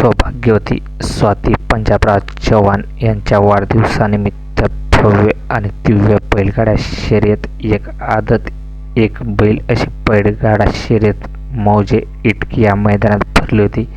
सौभाग्यवती स्वाती पंजाबराव चव्हाण यांच्या वाढदिवसानिमित्त भव्य आणि दिव्य बैलगाडा शर्यत एक आदत एक बैल अशी बैलगाडा शर्यत मौजे इटकी या मैदानात भरली होती.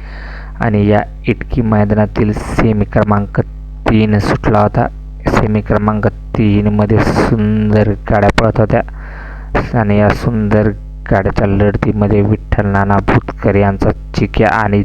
आणि या इटकी मैदानातील सेमी क्रमांक तीन सुटला होता. सेमी क्रमांक तीनमध्ये सुंदर गाड्या पळत होत्या. आणि या सुंदर गाड्याच्या लढतीमध्ये विठ्ठल नाना भूतकर यांचा चिक्या आणि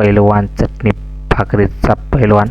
पैलवान चटणी भाकरीचा पैलवान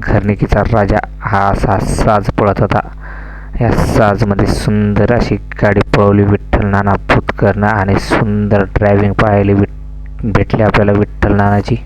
घरणिकीचा राजा हा असा साज पळत होता. या साजमध्ये सुंदर अशी गाडी पळवली विठ्ठल नाना भूतकरनं आणि सुंदर ड्रायव्हिंग पाहायला विठ भेटली आपल्याला विठ्ठल नानाची.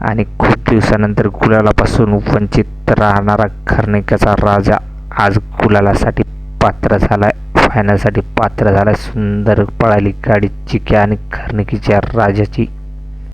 आणि खूप दिवसानंतर गुलालापासून वंचित राहणारा घरणिकाचा राजा आज गुलालासाठी पात्र झाला फायनलसाठी पात्र झाला सुंदर पळाली गाडी चिक्या आणि घरणिकीच्या राजाची